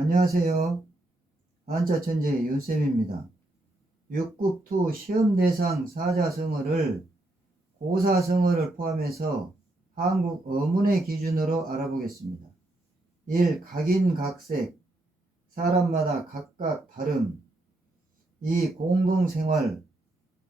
안녕하세요. 한자천재 윤쌤입니다. 6급투 시험 대상 사자성어를 고사성어를 포함해서 한국 어문의 기준으로 알아보겠습니다. 1. 각인각색 사람마다 각각 다름 2. 공동생활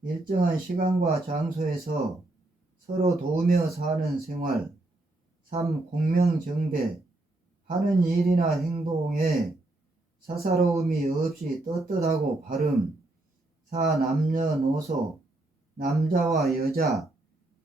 일정한 시간과 장소에서 서로 도우며 사는 생활 3. 공명정대 하는 일이나 행동에 사사로움이 없이 떳떳하고 바름, 사 남녀노소, 남자와 여자,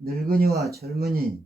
늙은이와 젊은이,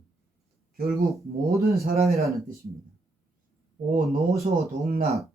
결국 모든 사람이라는 뜻입니다. 오 노소 동락,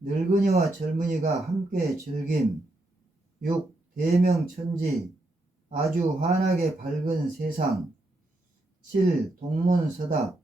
늙은이와 젊은이가 함께 즐김, 육 대명천지, 아주 환하게 밝은 세상, 칠 동문서답,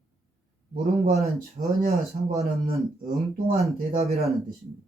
물음과는 전혀 상관없는 엉뚱한 대답이라는 뜻입니다.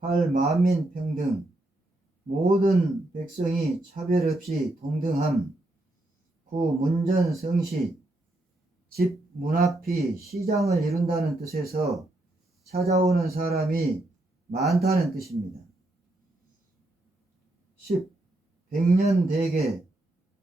8. 만민 평등 모든 백성이 차별 없이 동등함 9. 문전 성시 집 문 앞이 시장을 이룬다는 뜻에서 찾아오는 사람이 많다는 뜻입니다. 10. 백년 대계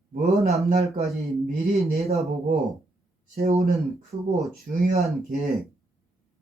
먼 앞날까지 미리 내다보고 세우는 크고 중요한 계획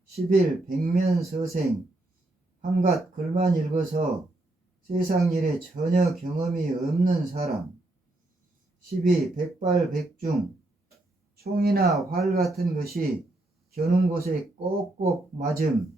10일 백면서생 한갓 글만 읽어서 세상 일에 전혀 경험이 없는 사람 12. 백발백중 총이나 활 같은 것이 겨눈 곳에 꼭꼭 맞음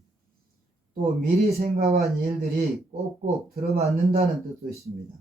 또 미리 생각한 일들이 꼭꼭 들어맞는다는 뜻도 있습니다.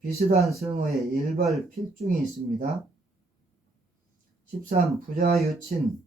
비슷한 성어에 일발 필중이 있습니다. 13. 부자 유친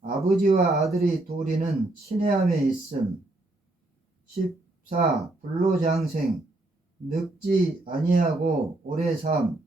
아버지와 아들이 도리는 친애함에 있음 14. 불로장생 늙지 아니하고 오래 삶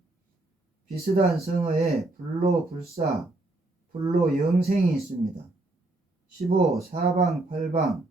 비슷한 성어에 불로불사 불로영생이 있습니다. 15. 사방팔방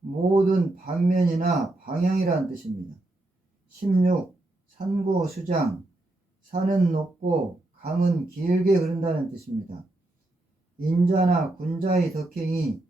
모든 방면이나 방향이란 뜻입니다. 16. 산고수장 산은 높고 강은 길게 흐른다는 뜻입니다. 인자나 군자의 덕행이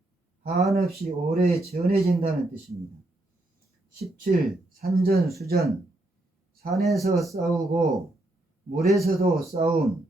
한없이 오래 전해진다는 뜻입니다. 17. 산전수전 산에서 싸우고 물에서도 싸움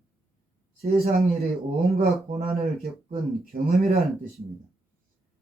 세상 일의 온갖 고난을 겪은 경험이라는 뜻입니다.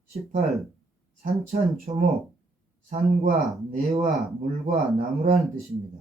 18. 산천초목 산과 내와 물과 나무라는 뜻입니다.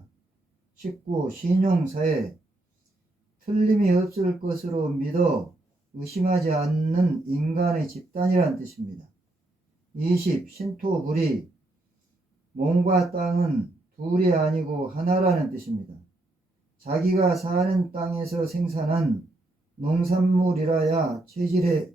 19. 신용사회 틀림이 없을 것으로 믿어 의심하지 않는 인간의 집단이라는 뜻입니다. 20. 신토 불이 몸과 땅은 둘이 아니고 하나라는 뜻입니다. 자기가 사는 땅에서 생산한 농산물이라야 체질에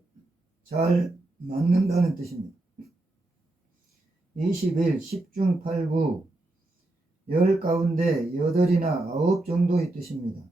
잘 맞는다는 뜻입니다. 21. 10중 8구 열 가운데 8이나 9 정도의 뜻입니다.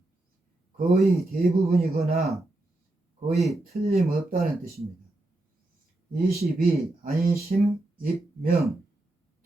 거의 대부분이거나 거의 틀림없다는 뜻입니다. 22. 안심, 입명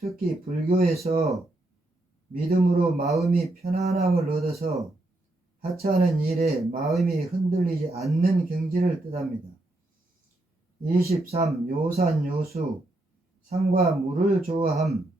특히 불교에서 믿음으로 마음이 편안함을 얻어서 하찮은 일에 마음이 흔들리지 않는 경지를 뜻합니다. 23. 요산 요수 상과 물을 좋아함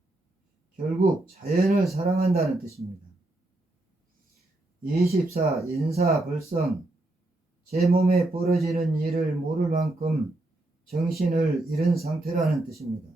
결국 자연을 사랑한다는 뜻입니다. 24. 인사불성 제 몸에 벌어지는 일을 모를 만큼 정신을 잃은 상태라는 뜻입니다.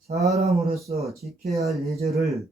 사람으로서 지켜야 할 예절을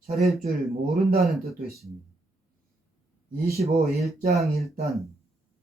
차릴 줄 모른다는 뜻도 있습니다. 25. 일장일단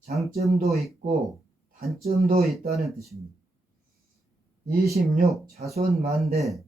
장점도 있고 단점도 있다는 뜻입니다. 26. 자손만대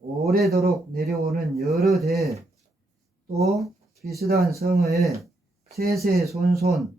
오래도록 내려오는 여러 대또 비슷한 성어에 세세손손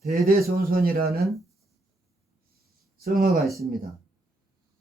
대대손손이라는 성어가 있습니다.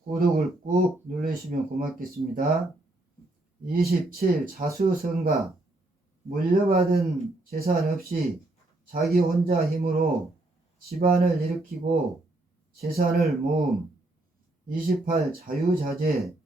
구독을 꾹 누르시면 고맙겠습니다. 27. 자수성가 물려받은 재산 없이 자기 혼자 힘으로 집안을 일으키고 재산을 모음 28. 자유자재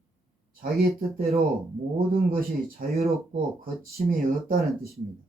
자기 뜻대로 모든 것이 자유롭고 거침이 없다는 뜻입니다.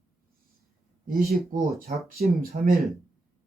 29. 작심삼일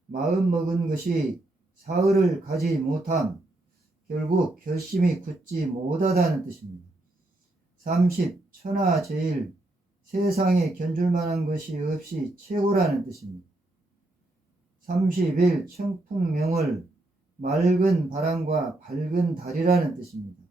마음 먹은 것이 사흘을 가지 못함 결국 결심이 굳지 못하다는 뜻입니다. 30. 천하 제일 세상에 견줄 만한 것이 없이 최고라는 뜻입니다. 31. 청풍명월 맑은 바람과 밝은 달이라는 뜻입니다.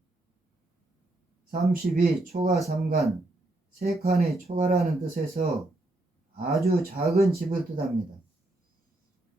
32. 초가삼간 세 칸의 초가라는 뜻에서 아주 작은 집을 뜻합니다.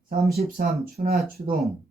33. 추나 추동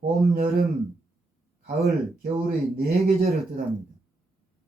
봄, 여름, 가을, 겨울의 네 계절을 뜻합니다.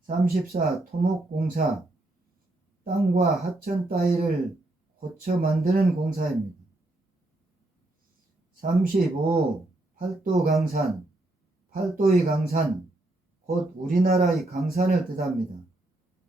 34. 토목공사 땅과 하천 따위를 고쳐 만드는 공사입니다. 35. 팔도 강산 팔도의 강산 곧 우리나라의 강산을 뜻합니다.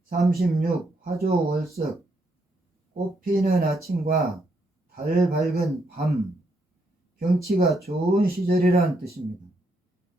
36. 화조 월석 꽃피는 아침과 달 밝은 밤 경치가 좋은 시절이라는 뜻입니다.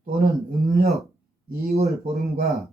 또는 음력 2월 보름과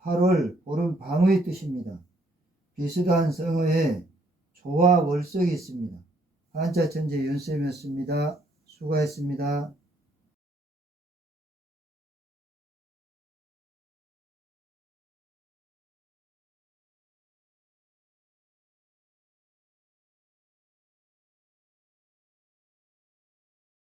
8월 보름 밤의 뜻입니다. 비슷한 성어에 조와 월석이 있습니다. 한자 천재 윤쌤이었습니다. 수고했습니다.